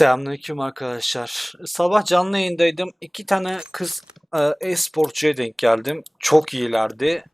Selamünaleyküm arkadaşlar. Sabah canlı yayındaydım. İki tane kız e, e-sporcuya denk geldim. Çok iyilerdi.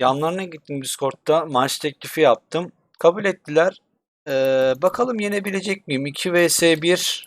Yanlarına gittim Discord'da. Maç teklifi yaptım. Kabul ettiler. E, bakalım yenebilecek miyim? 2 vs 1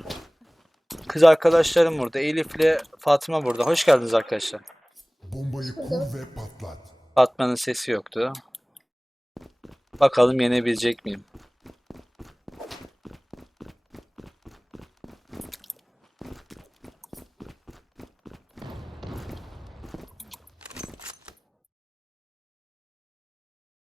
kız arkadaşlarım burada. Elif ile Fatma burada. Hoş geldiniz arkadaşlar. Bombayı kur ve patlat. Fatma'nın sesi yoktu. Bakalım yenebilecek miyim?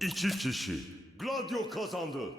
İki kişi. Gladio kazandı.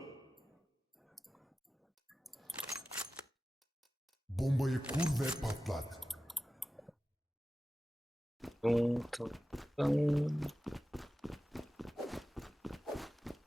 Bombayı kur ve patlat.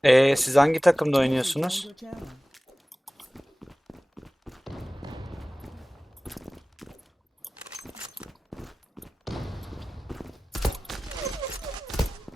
Ee, siz hangi takımda oynuyorsunuz?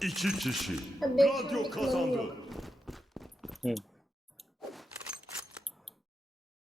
İki kişi. Tabii, tabii, kazandı.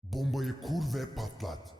Bombayı kur ve patlat.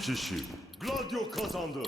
İki kişi. Gladio kazandı.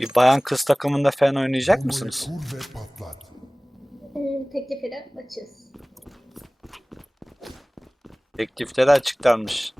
Bir bayan kız takımında falan oynayacak mısınız? kur ve patlat. Hmm, Teklifleri açız. Teklifleri açıklanmış.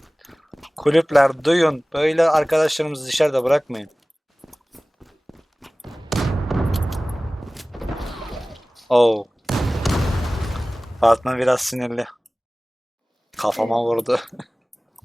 Kulüpler duyun. Böyle arkadaşlarımızı dışarıda bırakmayın. Oo. Fatma biraz sinirli. Kafama vurdu.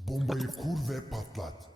Bombayı kur ve patlat.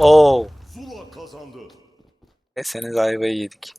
Oo. Zula kazandı. Eseniz ayvayı yedik.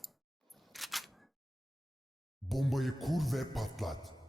Bombayı kur ve patlat.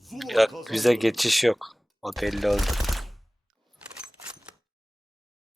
Zula Yok, bize geçiş yok. O belli oldu.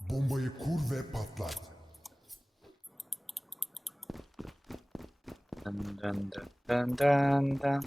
Bombayı kur ve patlat. Dın dın dın dın dın.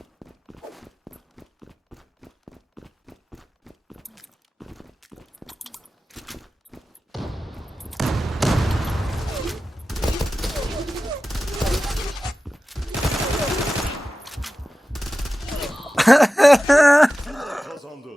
kazandı.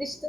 Düştü.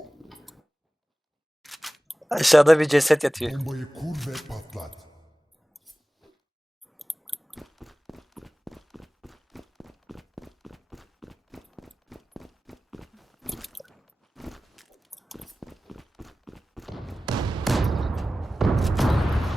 Aşağıda bir ceset yatıyor. Bombayı kur ve patlat.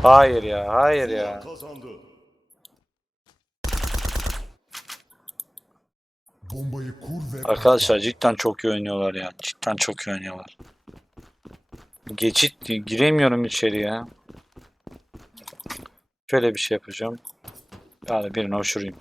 Hayır ya, hayır ya. kazandı. Bombayı kur ve Arkadaşlar cidden çok iyi oynuyorlar ya. Cidden çok iyi oynuyorlar. Geçit giremiyorum içeri ya. Şöyle bir şey yapacağım. Yani birini hoşurayım.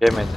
Yemedi.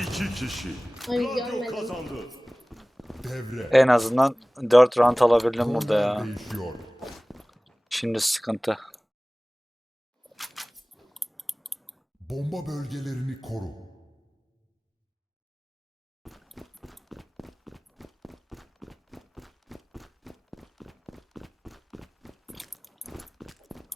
İki kişi. Ay, Gladio görmedim. kazandı. Devre. En azından 4 round alabildim burada ya. Değişiyor. Şimdi sıkıntı. Bomba bölgelerini koru.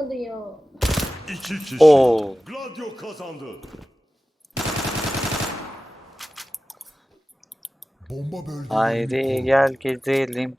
Atmadı ya. İki kişi. Oo. Gladio kazandı. Bomba bölgelerini Haydi koru. gel gezelim.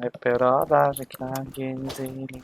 Hep beraber gel gezelim.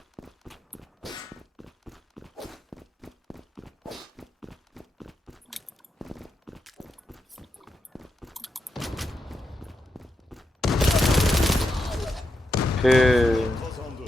Püh. Kazandı.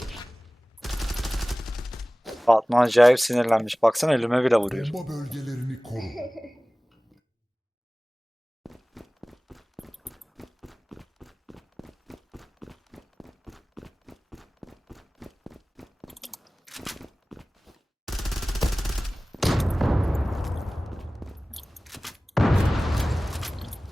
Fatma acayip sinirlenmiş. Baksana elime bile vuruyor. Bomba bölgelerini koru.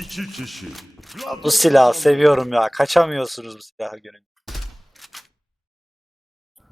İki kişi. Bu silahı seviyorum ya. Kaçamıyorsunuz bu silahı görünce.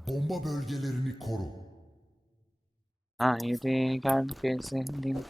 Bomba bölgelerini koru. Haydi gel gezelim.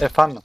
Efendim.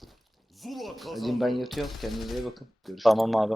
Zula kazandı. hacım ben yatıyorum. Kendinize iyi bakın. Görüşürüz. Tamam abi.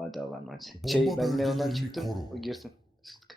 Hadi. Bomba Şey ben Leon'dan çıktım. koru. O girsin. Sıtkı.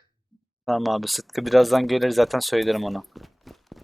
Tamam abi. Sıtkı birazdan gelir zaten söylerim ona.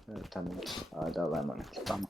Evet, tamam. Hadi Allah'a emanet. Tamam.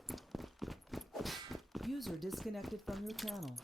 User disconnected from your channel.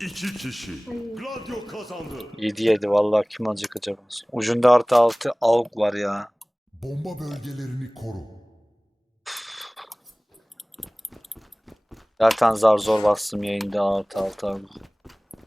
İki kişi. Gladio kazandı. 7-7 vallahi kim alacak acaba? Ucunda artı 6 AUG var ya. Bomba bölgelerini koru. Zaten zar zor bastım yayında artı 6 AUG.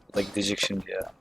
Bu da gidecek şimdi ya.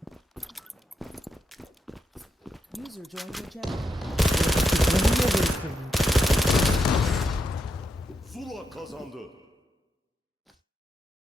Zula kazandı.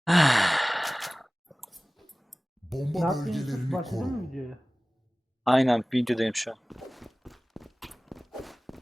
Bomba bölgelerini Başladın koru. mı videoya? Aynen videodayım şu an.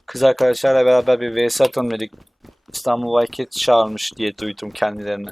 Kız arkadaşlarla beraber bir vs atalım dedik. İstanbul Viket çağırmış diye duydum kendilerini.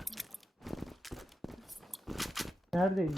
Neredeydin?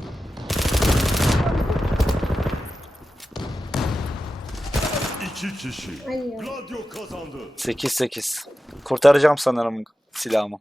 İki kişi. Gladio kazandı. 8-8. Kurtaracağım sanırım silahımı.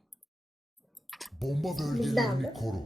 Bomba bölgelerini koru.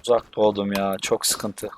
Uzak doğdum ya. Çok sıkıntı.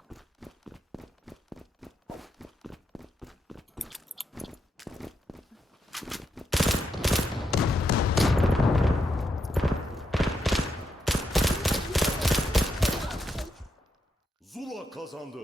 Zula kazandı.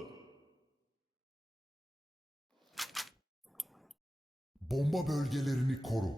Bomba bölgelerini koru.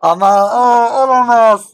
Ama aa, olamaz.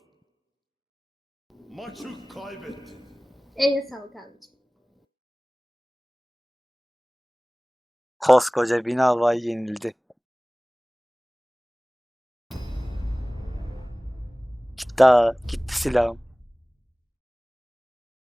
Maçı kaybetti. Eline sağlık abicim. Koskoca bina vay yenildi. Gitti ha, gitti silahım.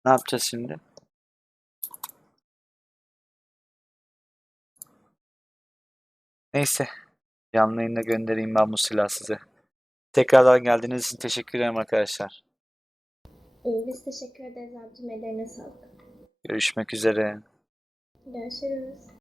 Ne yapacağız şimdi? Neyse. Canlı yayında göndereyim ben bu silahı size. Tekrardan geldiğiniz için teşekkür ederim arkadaşlar. İyi, biz teşekkür ederiz abicim. Ellerine sağlık. Görüşmek üzere. Görüşürüz.